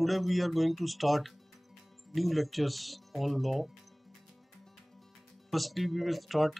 Today we are going to start new lectures on law. Firstly, we will start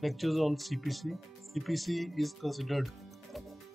lectures on CPC. CPC is considered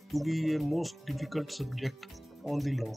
to be a most difficult subject on the law.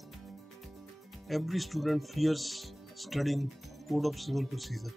Every student fears studying Code of Civil Procedure.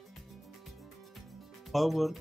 However,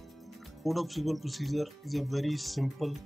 Code of Civil Procedure is a very simple,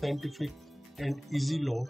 scientific, and easy law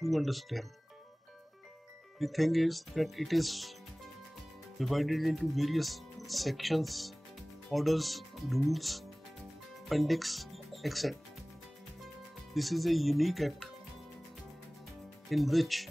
to understand. The thing is that it is divided into various sections, orders, rules, appendix, etc. This is a unique act in which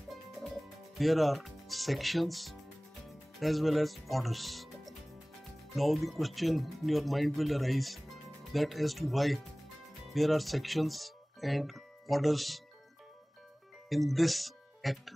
there are sections as well as orders. Now the question in your mind will arise that as to why there are sections and orders in this act.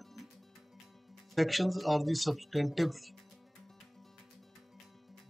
Sections are the substantive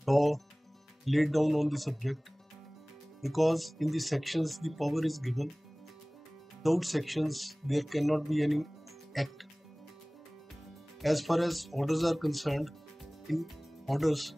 law laid down on the subject because in the sections the power is given. Without sections there cannot be any act. As far as orders are concerned, in orders,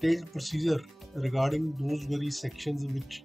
detailed procedure regarding those very sections which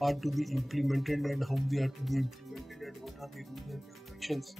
are to be implemented and how they are to be implemented and what are the rules and regulations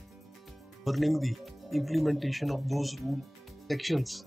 governing the implementation of those rule sections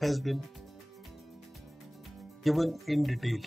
has been given in detail.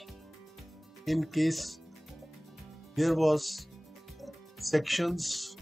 In case there was sections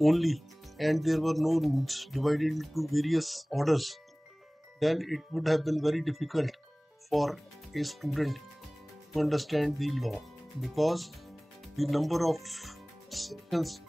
only and there were no rules divided into various orders, then it would have been very difficult for a student to understand the law because the number of sections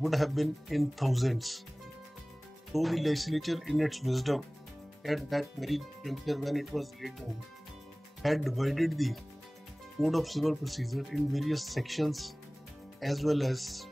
would have been in thousands. So the legislature, in its wisdom, at that very juncture when it was laid down, had divided the Code of Civil Procedure in various sections as well as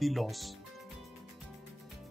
the laws.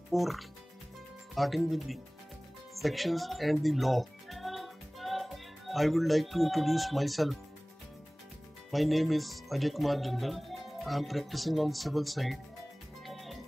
Before starting with the sections and the law, I would like to introduce myself. My name is Ajay Kumar Jindal. I am practicing on civil side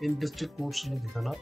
in District Court Ludhiana.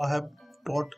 I have taught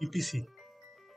CPC,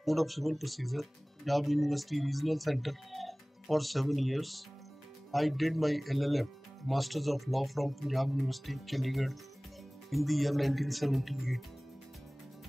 Code of Civil Procedure, Punjab University Regional Center for seven years. I did my LLM, Masters of Law from Punjab University, Chandigarh, in the year 1978.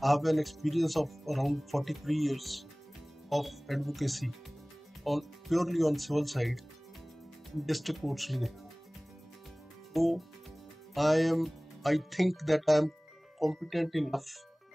I have an experience of around 43 years of advocacy on purely on civil side in district courts. So I am I think that I am competent enough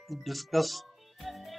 to discuss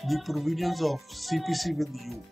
the provisions of CPC with you.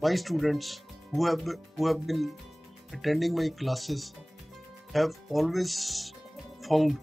My students who have who have been attending my classes have always found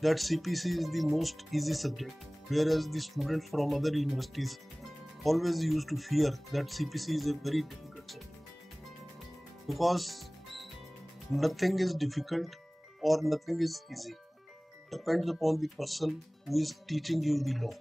that CPC is the most easy subject, whereas the students from other universities always used to fear that CPC is a very difficult subject because nothing is difficult or nothing is easy. Depends upon the person who is teaching you the law,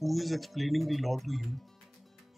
who is explaining the law to you.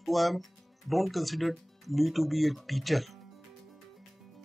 So I am don't consider me to be a teacher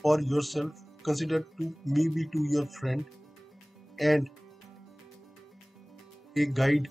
or yourself. Consider to me be to your friend and a guide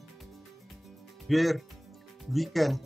where we can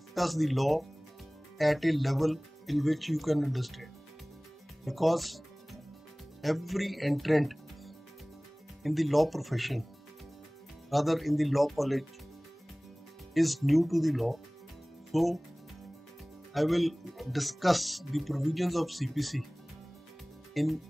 discuss the law at a level in which you can understand because every entrant in the law profession rather in the law college is new to the law. So i will discuss the provisions of cpc in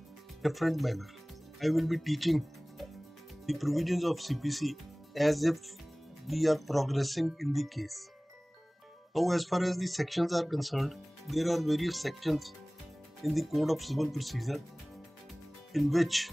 different manner. I will be teaching the provisions of cpc as if we are progressing in the case. So as far as the sections are concerned there are various sections in the code of civil procedure in which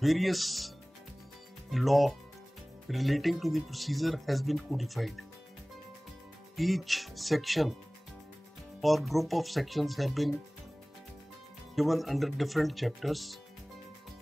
various law relating to the procedure has been codified. Each section or group of sections have been given under different chapters.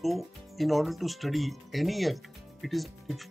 So, in order to study any act, it is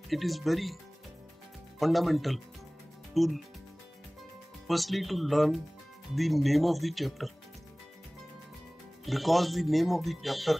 it is very fundamental to firstly to learn the name of the chapter because the name of the chapter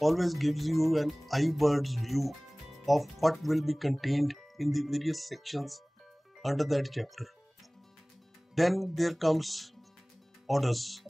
always gives you an eye bird's view of what will be contained in the various sections under that chapter. Then there comes orders.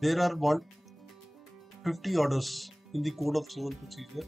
There are 150 orders in the Code of Civil Procedure.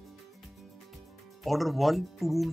Order 1 to Rule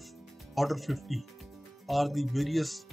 Order 50 are the various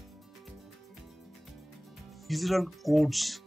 procedural codes,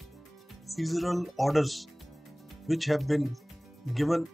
procedural orders which have been given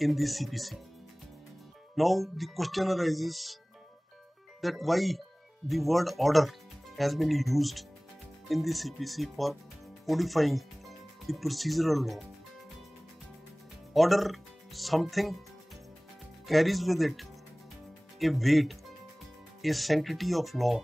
in the CPC. Now the question arises that why the word order has been used in the CPC for codifying the procedural law. Order something carries with it a weight, a sanctity of law,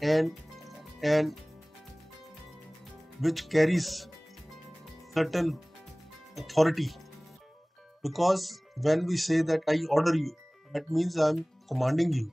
and and which carries certain authority because when we say that I order you, that means I'm commanding you.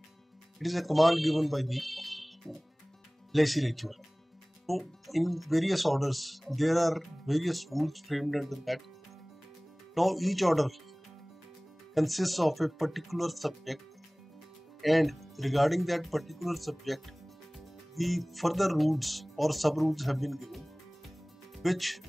It is a command given by the legislature. So, in various orders, there are various rules framed under that. Now, each order consists of a particular subject, and regarding that particular subject, the further rules or sub rules have been given, which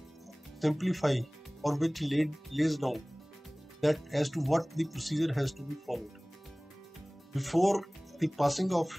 simplify or which laid, lays down that as to what the procedure has to be followed. Before the passing of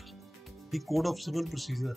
the Code of Civil Procedure,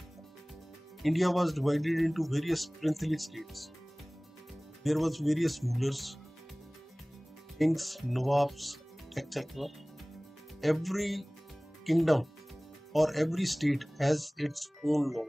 India was divided into various princely states. There was various rulers, kings, nawabs, etc. Every kingdom or every state has its own law.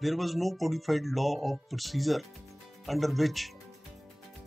There was no codified law of procedure under which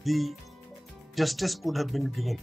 the justice could have been given.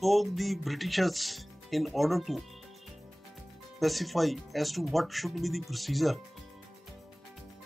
So the Britishers, in order to specify as to what should be the procedure,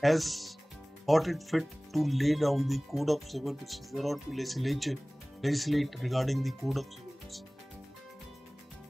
has thought it fit to lay down the Code of Civil Procedure or to legislate, legislate regarding the Code of Civil Procedure.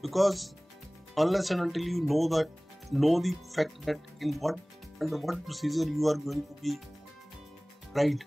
Because unless and until you know that know the fact that in what under what procedure you are going to be right?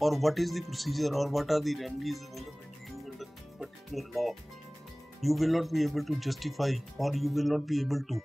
Or what is the procedure or what are the remedies available to you under particular law? You will not be able to justify or you will not be able to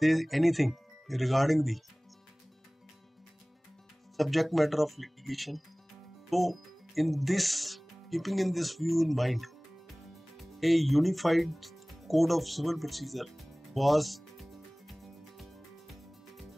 say anything regarding the subject matter of litigation. So in this keeping in this view in mind a unified code of civil procedure was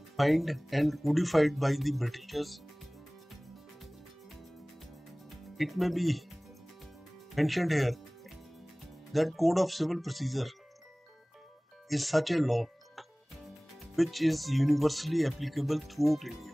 defined and codified by the britishers it may be mentioned here that Code of Civil Procedure is such a law which is universally applicable throughout India.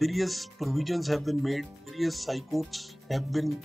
Various provisions have been made, various high courts have been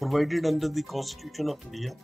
provided under the Constitution of India.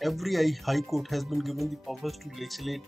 Every high court has been given the powers to legislate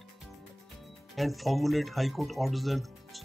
and formulate high court orders and rules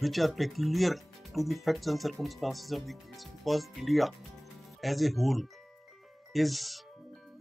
which are peculiar to the facts and circumstances of the case because India as a whole is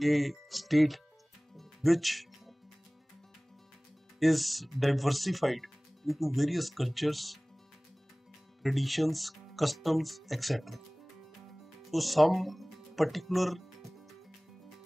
a state which is diversified into various cultures, traditions, customs, etc. So, some particular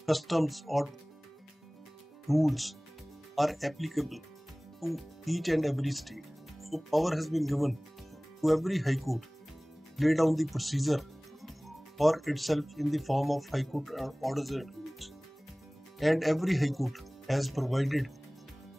customs or rules are applicable to each and every state. So, power has been given to every High Court lay down the procedure for itself in the form of High Court orders and rules. And every High Court has provided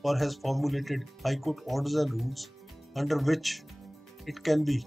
or has formulated High Court orders and rules under which it can be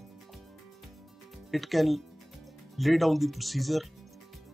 it can lay down the procedure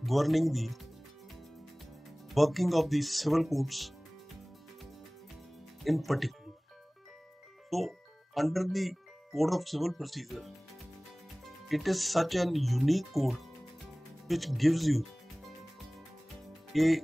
governing the working of the civil courts in particular. So under the Code of Civil Procedure. It is such an unique code which gives you a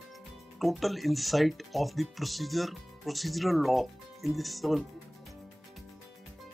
total insight of the procedure procedural law in the civil code.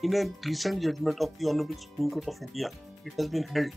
In a recent judgment of the Honorable Supreme Court of India, it has been held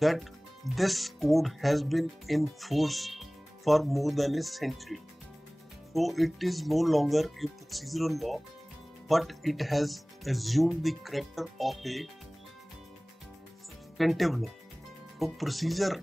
that this code has been in force for more than a century. So it is no longer a procedural law, but it has assumed the character of a substantive law. So procedure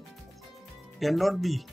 cannot be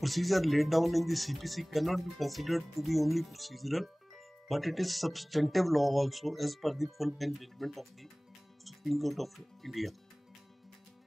procedure laid down in the CPC cannot be considered to be only procedural, but it is substantive law also as per the full bench judgment of the Supreme Court of India.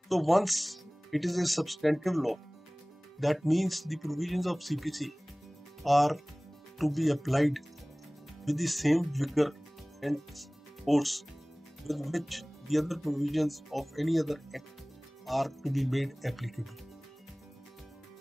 So once it is a substantive law, that means the provisions of CPC are to be applied with the same vigor and force with which the other provisions of any other act are to be made applicable.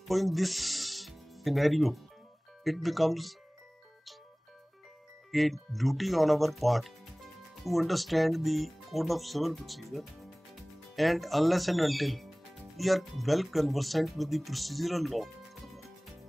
So in this scenario, it becomes a duty on our part to understand the code of civil procedure and unless and until we are well conversant with the procedural law,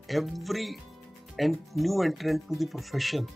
every new entrant to the profession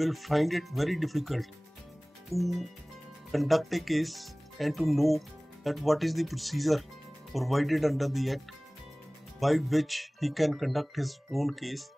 will find it very difficult to conduct a case and to know that what is the procedure provided under the act by which he can conduct his own case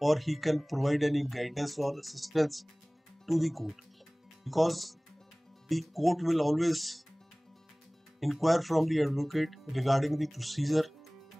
or he can provide any guidance or assistance to the court. Because the court will always inquire from the advocate regarding the procedure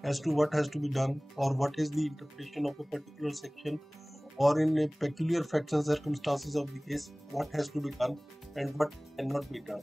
as to what has to be done or what is the interpretation of a particular section or in a peculiar facts and circumstances of the case what has to be done and what cannot be done.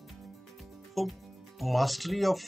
So mastery of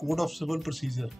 code of civil procedure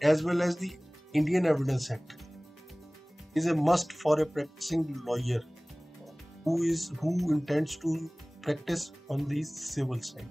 as well as the indian evidence act is a must for a practicing lawyer who is who intends to practice on the civil side.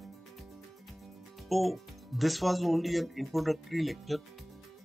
So this was only an introductory lecture.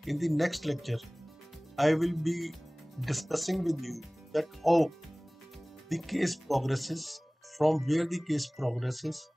In the next lecture i will be discussing with you that how the case progresses from where the case progresses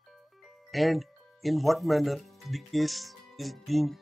and in what manner the case is being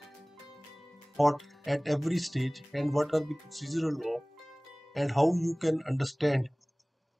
fought at every stage and what are the procedural law and how you can understand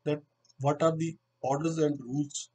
that what are the orders and rules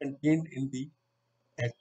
contained in the act.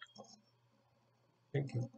Thank you.